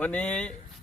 วันนี้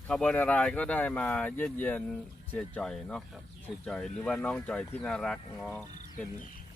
คาร์บอนารายก็ได้มาเยี่ยมเยียนเสียจ่อยเนาะเสียจ่อยหรือว่าน้องจ่อยที่น่ารักเนาะเป็น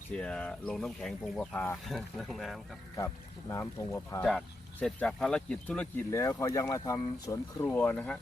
เสียลงน้ำแข็งพงประภาเรื่องน้ำครับ กับน้ำพงประภาจากเสร็จจากภารกิจธุรกิจแล้วเขายังมาทำสวนครัวนะฮะ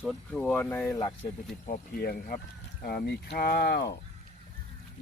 สวนครัวในหลักเศรษฐกิจพอเพียงครับอ่ามีข้าว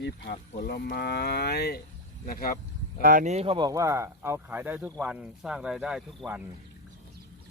มีผักผลไม้นะครับอันนี้เขาบอกว่าเอาขายได้ทุกวันสร้างรายได้ทุกวัน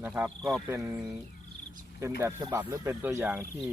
นะครับ ก็เป็นเป็นแบบฉบับหรือเป็นตัวอย่างที่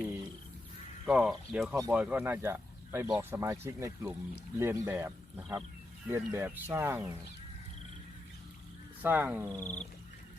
ก็เดี๋ยวข้าวบอยก็น่าจะไปบอกสมาชิกในกลุ่มเรียนแบบนะครับ เรียนแบบสร้าง สร้าง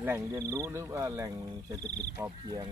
แหล่งเรียนรู้หรือว่าแหล่งเศรษฐกิจพอเพียง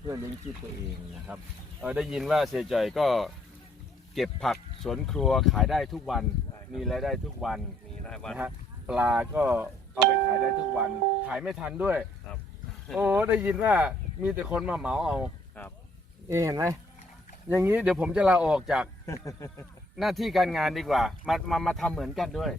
เพื่อเลี้ยงชีพตัวเองนะครับเออได้ยินว่าเสียจ่อยก็เก็บผักสวนครัวขายได้ทุกวัน มีรายได้ทุกวันมีรายวันนะฮะปลาก็เอาไปขายได้ทุกวัน ขายไม่ทันด้วยครับ โอ้ได้ยินว่ามีแต่คนมาเหมาเอาครับเอ๊ะเห็นไหมอย่างนี้เดี๋ยวผมจะลาออกจาก หน้าที่การงานดีกว่า มามามาทำเหมือนกันด้วย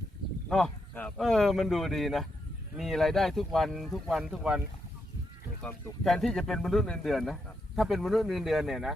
เนาะครับเออ มันดูดีนะ มีรายได้ทุกวันทุกวันทุกวัน มีความสุข แทนที่จะเป็นมนุษย์เงินเดือนนะ ครับ ถ้าเป็นมนุษย์เงินเดือนเนี่ยนะ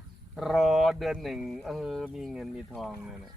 รอเดือนหนึ่งเออ มีเงินมีทองเนี่ยนะ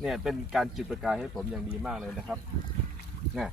เนี่ยเป็นการจุดประกายให้ผมอย่างดีมากเลยนะครับเนี่ย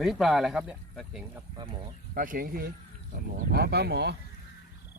วันนี้ปลาอะไรครับเนี่ยปลาเข็งครับปลาหมอปลาเข็งคือปลาหมออ๋อปลาหมอ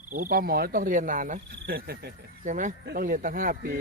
โอ้ปลาหมอต้องเรียนนานนะใช่ไหมต้องเรียนตั้งห้าปี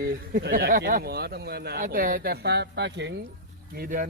ถ้าอยากกินหมอต้องมานานอะแต่แต่ปลาปลาเข็งมีเดือน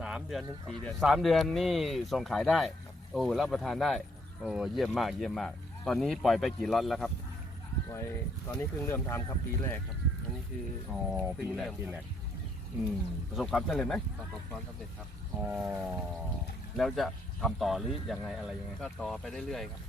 สามเดือนถึงสี่เดือนสามเดือนนี่ส่งขายได้ โอ้รับประทานได้ โอ้เยี่ยมมากเยี่ยมมาก ตอนนี้ปล่อยไปกี่ล็อตแล้วครับไว้ตอนนี้เพิ่งเริ่มทำครับปีแรกครับอันนี้คืออ๋อปีแรกปีปีแรแรกก อืมประสบความสำเร็จไหมประสบความสำเร็จครับ อ๋อแล้วจะทำต่อหรือยังไงอะไรยังไง ก็ต่อไปเรื่อยๆครับ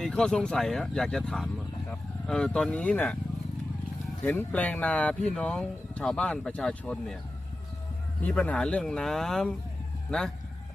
มีข้อสงสัยอะอยากจะถามอะครับ เออตอนนี้เนี่ยเห็นแปลงนาพี่น้องชาวบ้านประชาชนเนี่ย มีปัญหาเรื่องน้ำนะ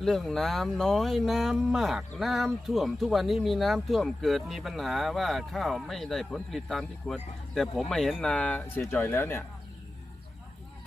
เรื่องน้ำน้อยน้ำมาก น้ำท่วม ทุกวันนี้มีน้ำท่วมเกิดมีปัญหาว่าข้าวไม่ได้ผลผลิตตามที่ควร แต่ผมมาเห็นนาเสียจ่อยแล้วเนี่ย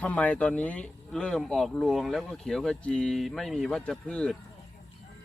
ทำไมตอนนี้เริ่มออกรวงแล้วก็เขียวขจีไม่มีวัชพืช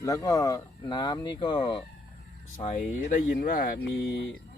แล้วก็น้ำนี่ก็ใสได้ยินว่ามี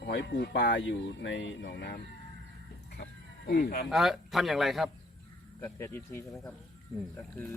หอยปูปลาอยู่ในหนองน้ำครับ อืมทอะทำอย่างไรครับำเกษตรอินทรีย์ใช่ไหมครับอืมก็คือ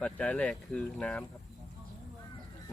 ปัจจัยแรกคือน้ำครับ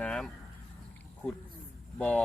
น้ำขุดบ่อ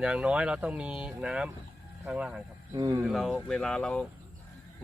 อย่างน้อยเราต้องมีน้ำ ข้างล่างครับ อืม คือเราเวลาเรา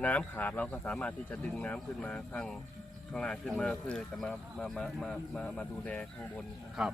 น้ำขาดเราก็สามารถที่จะดึงน้ำขึ้นมาข้างข้างล่างขึ้นมาเพื่อจะมามามามามามาดูแลข้างบนครับ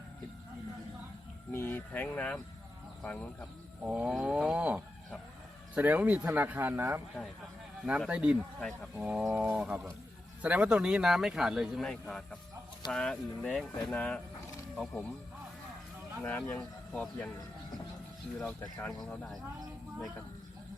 มีแท้งน้ำฝั่งนู้นครับ อ๋อ ครับ แสดงว่ามีธนาคารน้ำใช่ครับน้ำใต้ดิน ใช่ครับอ๋อ ครับผมแสดงว่าตรงนี้น้ำไม่ขาดเลยใช่ไหมไม่ขาดครับนาอื่นแล้งแต่นาของผม น้ำยังพอเพียงอยู่ คือเราจัดการของเราได้เลยครับ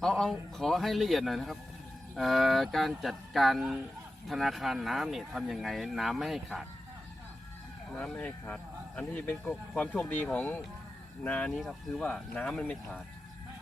เอาเอาขอให้ละเอียดหน่อยนะครับเอ่อการจัดการธนาคารน้ำเนี่ยทำยังไงน้ำไม่ให้ขาด น้ำไม่ให้ขาด อันที่เป็นความโชคดีของนานี้ครับคือว่าน้ำมันไม่ขาด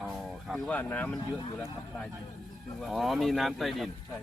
อ๋อครับคือว่าน้ำมันเยอะอยู่แล้วครับใต้ดินคือว่าอ๋อมีน้ำใต้ดินใช่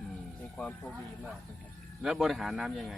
อืมเป็นความโชคดีมากนะครับแล้วบริหารน้ำยังไง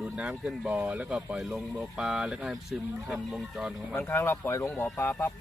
ดูดน้ำขึ้นบ่อ แล้วก็ปล่อยลงบ่อปลาแล้วก็ให้ซึมเป็นวงจรของมับานงครั้งเราปล่อยลงบ่อปลาปั๊บ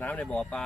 น้ำในบ่อปลา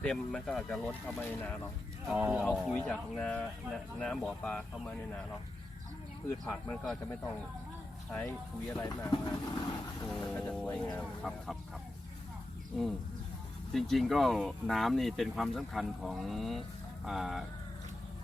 เต็มมันก็อาจจะล้นเข้ามาในนาเราอ๋อคือเอาปุ๋ยจากนานาน้ำบ่อปลาเข้ามาในนาเราพืชผักมันก็จะไม่ต้องใช้ปุ๋ยอะไรมากมาย โอ้ก็จะสวยงาม ครับครับครับอืมจริงๆก็น้ำนี่เป็นความสำคัญของอ่า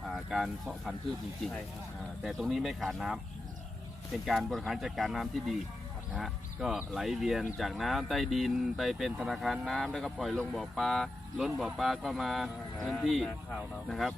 อ่าการเพาะพันธุ์พืชจริงใช่ครับ ๆอ่าแต่ตรงนี้ไม่ขาดน้ำ เป็นการบริหารจัดการน้ำที่ดีนะฮะก็ไหลเวียนจากน้ำใต้ดินไปเป็นธนาคารน้ำแล้วก็ปล่อยลงบ่อปลาล้นบ่อปลาก็มาพื้นที่นาข้าวเรานะครับ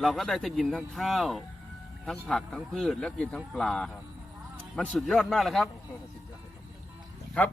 เราก็ได้จะกินทั้งข้าว ทั้งผักทั้งพืชแล้วกินทั้งปลาครับมันสุดยอดมากเลยครับสุดยอดเลยครับ ครับ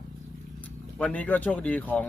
วันนี้ก็โชคดีของ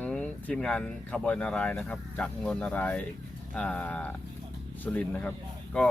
ทีมงานคาร์บอยนารายณ์นะครับ จากเมืองนารายณ์อ่าสุรินทร์นะครับ ก็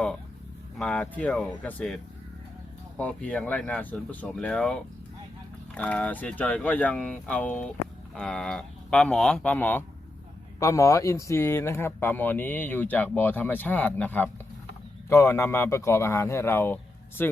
มาเที่ยวเกษตรพ อเพียงไร่นาสวนผสมแล้วเสียจอยก็ยังเอาอปลาหมอปลาหมอปลาหมออินทรีย์นะครับปลาหมอนี้อยู่จากบ่อธรรมชาตินะครับ ก็นำมาประกอบอาหารให้เราซึ่ง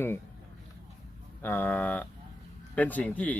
เป็นสิ่งที่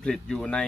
ผลิตอยู่ใน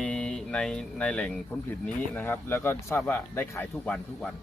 ในในแหล่งผลผลิตนี้นะครับ แล้วก็ทราบว่าได้ขายทุกวันทุกวัน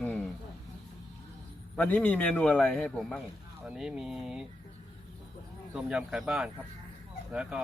อืมวันนี้มีเมนูอะไรให้ผมบ้างวันนี้มี ต้มยำไก่บ้านครับ แล้วก็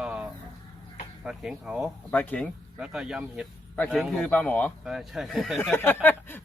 ปลาเข็งเผา ปลาเข็งแล้วก็ยำเห็ดปลาเข็งคือปลาหมอเออใช่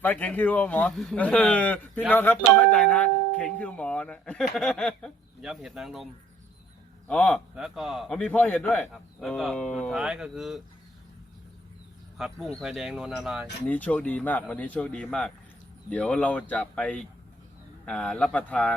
ปลาเข็งคือปลาหมอเออพี่น้องครับต้องเข้าใจนะ เข็งคือหมอนะยำเห็ดนางรมอ๋อแล้วก็เขามีพ่อเห็ดด้วยครับแล้วก็เออสุดท้ายก็คือ ผัดบุ้งไฟแดงนวลนารายณ์วันนี้โชคดีมาก วันนี้โชคดีมาก เดี๋ยวเราจะไปอ่ารับประทาน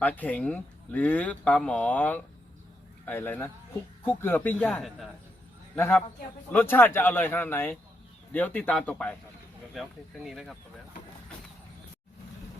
ปลาเข็ง หรือปลาหมออะไรนะคุกคุกเกลือปิ้งย่างใช่นะครับ รสชาติจะอร่อยขนาดไหน เดี๋ยวติดตามต่อไปเดี๋ยวเครื่องนี้นะครับเดี๋ยว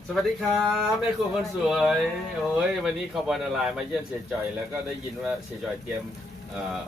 สวัสดีครับแม่ครัวคนสวยโอ้ยวันนี้ขบวนออนไลน์มาเยี่ยมเสียจ่อย แล้วก็ได้ยินว่าเสียจ่อยเตรียมเอ่อ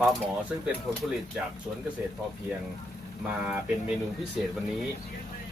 ปลาหมอซึ่งเป็นผลผลิตจากสวนเกษตรพอเพียงมาเป็นเมนูพิเศษวันนี้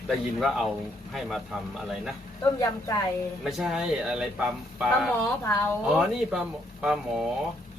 ได้ยินว่าเอาให้มาทำอะไรนะ ต้มยำไก่ไม่ใช่อะไรปลาปปลาลาหมอเผาอ๋อนี่ปลาหมอปลาหมอ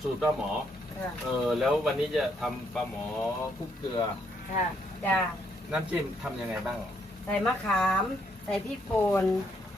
สูตรปลาหมอ ค่ะเออ แล้ววันนี้จะทำปลาหมอคลุกเกลือ ค่ะจ้าน้ำจิ้มทำยังไงบ้าง ใส่มะขาม ใส่พริกป่น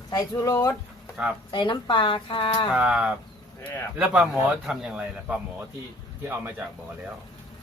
ใส่ชูรสครับใส่น้ำปลาค่ะครับเนี่ยแล้วปลาหมอทำอย่างไรล่ะปลาหมอที่ที่เอามาจากบ่อแล้ว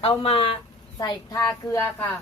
เอามาใส่ทาเกลือค่ะ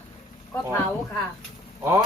ก็เผาค่ะ อ๋อ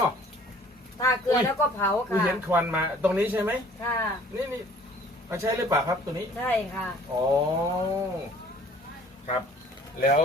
ทาเกลืออยแล้วก็เผาคือค่ะเห็นควันมาตรงนี้ใช่ไหมค่ะ นี่นี่เอาใช่หรือเปล่าครับตัวนี้ ใช่ค่ะ อ๋อ ครับ แล้ว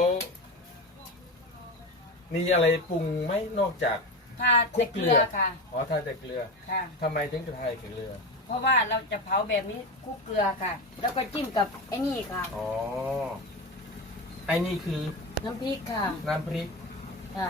มีอะไรปรุงไหมนอกจาก ทาแต่เกลือค่ะ อ๋อทาแต่เกลือค่ะ ทำไมถึงจะทาแต่เกลือ เพราะว่าเราจะเผาแบบนี้คลุกเกลือค่ะ แล้วก็จิ้มกับไอ้นี่ค่ะ อ๋อ ไอ้นี่คือน้ำพริกค่ะ น้ำพริก ค่ะ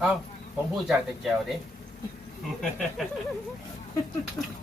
เอ้า ผมพูดจากแต่แจวดิ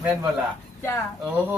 แม่นบ่ล่ะ จ้า โอ้โห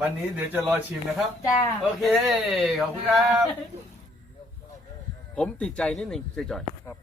วันนี้เดี๋ยวจะรอชิมนะครับ จ้า โอเค ขอบคุณครับ ผมติดใจนิดหนึ่งเจ๊จ่อยครับ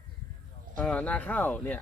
เอ่อนาข้าวเนี่ย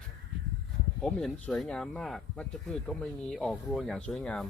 ผมเห็นสวยงามมากวัชพืชก็ไม่มีออกรวงอย่างสวยงาม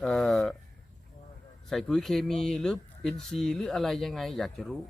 เอ่อ ใส่ปุ๋ยเคมีหรืออินทรีย์หรืออะไรยังไงอยากจะรู้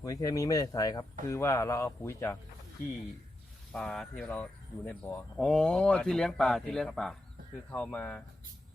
ปุ๋ยเคมีไม่ได้ใส่ครับ คือว่าเราเอาปุ๋ยจากที่ ปลาที่เราอยู่ในบ่อครับ อ๋อที่เลี้ยงปลาที่เลี้ยงปลาคือเข้ามา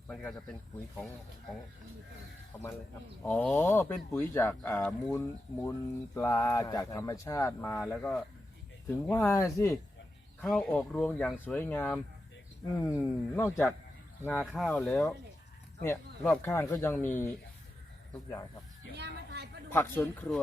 มันก็จะเป็นปุ๋ยของของของมันเลยครับ อ๋อ เป็นปุ๋ยจากอ่ามูลมูลปลาใช่จากใช่ธรรมชาติมาแล้วก็ถึงว่าสิข้าวออกรวงอย่างสวยงาม อืม นอกจากนาข้าวแล้ว เนี่ยรอบข้างก็ยังมีทุกอย่างครับ ผักสวนครัว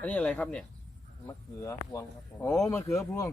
อันนี้อะไรครับเนี่ย มะเขือพวงครับผมโอ้มะเขือพวง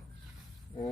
โอ้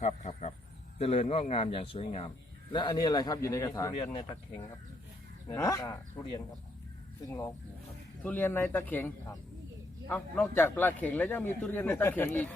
ครับครับครับเจริญงอกงามอย่างสวยงาม แล้วอันนี้อะไรครับอยู่ในกระถาง ทุเรียนในตะเข็งครับในฮะตะกร้าทุเรียนครับ ซึ่งลองปลูกครับ ทุเรียนในตะเข็งครับ เอ้านอกจากปลาเข็งแล้วยังมีทุเรียนในตะเข็งอีก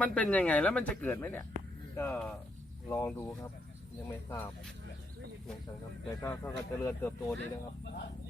มันเป็นยังไงแล้วมันจะเกิดไหมเนี่ย ก็ลองดูครับ ยังไม่ทราบ เหมือนกันครับแต่ก็ก็เจริญเติบโตดีนะครับ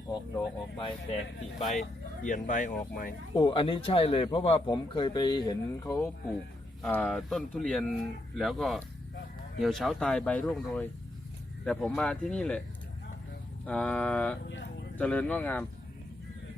ออกดอกออกใบแตกสีใบเปลี่ยนใบออกใหม่โอ้อันนี้ใช่เลยเพราะว่าผมเคยไปเห็นเขาปลูกอ่าต้นทุเรียนแล้วก็เหี่ยวเฉาตายใบร่วงโรย แต่ผมมาที่นี่แหละอ่าเจริญงอกงาม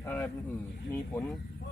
อะไรอืม มีผล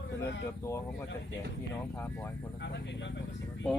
เจริญเติบโตเขาก็จะแจกพี่น้องทาบอยคนละคนโอ้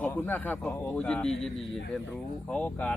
ขอบคุณมากครับขอบขอโอ้โอกาสยินดียินดีเรียนรู้เขาโอกาส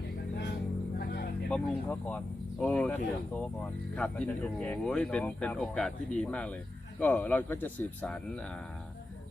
บำรุงเขาก่อนโอเคให้เติบโตก่อนครับก็ยินจะดีแจกโอ้ยพี่เป็นองเป็นทบยโอกาสที่ดีมากเลย ก็เราก็จะสืบสานอ่า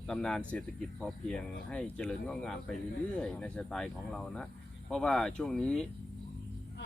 ตำนานเศรษฐกิจพอเพียงให้เจริญงอกงามไปเรื่อยๆ ในสไตล์ของเรานะ เพราะว่าช่วงนี้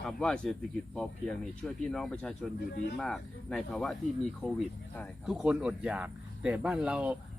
คำว่าเศรษฐกิจพอเพียงนี่ช่วยพี่น้องประชาชนอยู่ดีมาก ในภาวะที่มีโควิด ใช่ครับทุกคนอดอยาก แต่บ้านเรา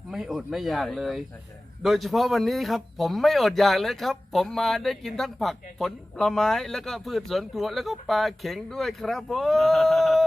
ไม่อดไม่อยากเลย ใช่ใช่โดยเฉพาะวันนี้ครับ ผมไม่อดอยากเลยครับ ผมมาได้กินทั้งผักผลไม้แล้วก็พืชสวนครัวแล้วก็ปลาเข็งด้วยครับผ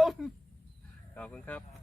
ม ขอบคุณครับ